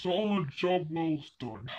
Solid job well done.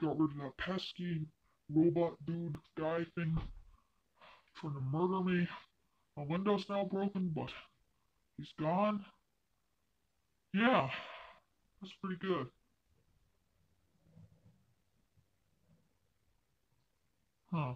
Got rid of that pesky robot dude guy thing trying to murder me. My window's now broken, but he's gone. Yeah, that's pretty good. Huh.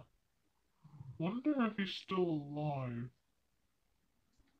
Wonder if he's still alive.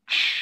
Shh!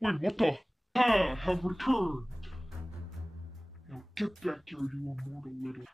Wait, what the? Ah, have returned. Get back here, you immortal little.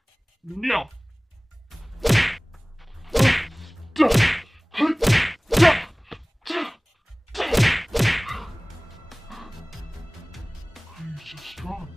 He's so strong.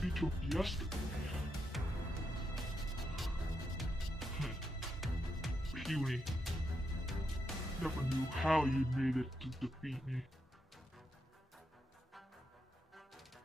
He took yesterday. Hmm. Puny. Never knew how you made it to defeat me.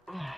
Ah.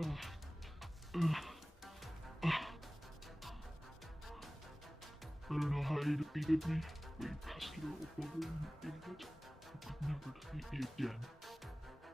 I don't know how you defeated me, but you pesky little bugger, you idiot. You could never defeat me again,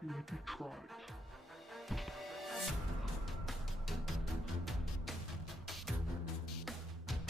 even if you tried.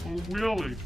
Oh, really?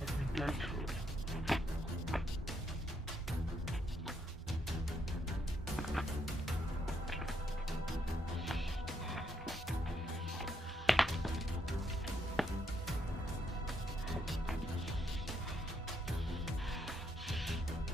I think I could.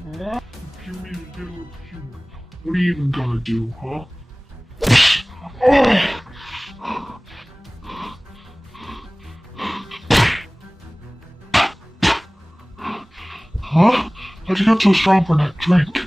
What? You mean? What are you even gonna do, huh? Oh! Huh? How'd you get so strong from that drink?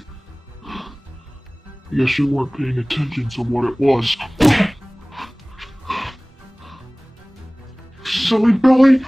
I guess you weren't paying attention to what it was. Silly Billy!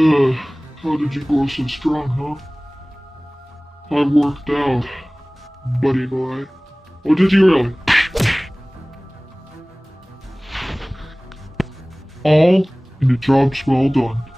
Uh, how did you grow so strong, huh? I worked out, buddy boy. Oh, did you really? All in the job's well done.